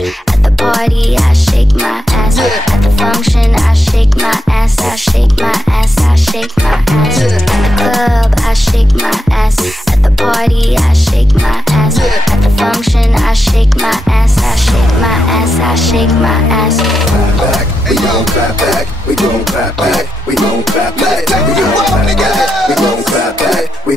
At the party, I shake my ass. At the function, I shake my ass. I shake my ass. I shake my ass. At the club, I shake my ass. At the party, I shake my ass. At the function, I shake my ass. I shake my ass. I shake my ass. Back, we gon' clap back. We gon' clap back. We gon' clap back. We gon' clap back. We gon' clap back. We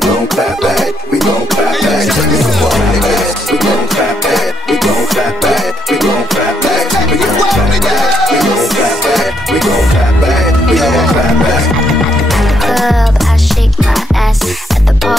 gon' clap back. We gon' clap back. We gon' clap back. We gon' clap back.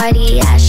Party. I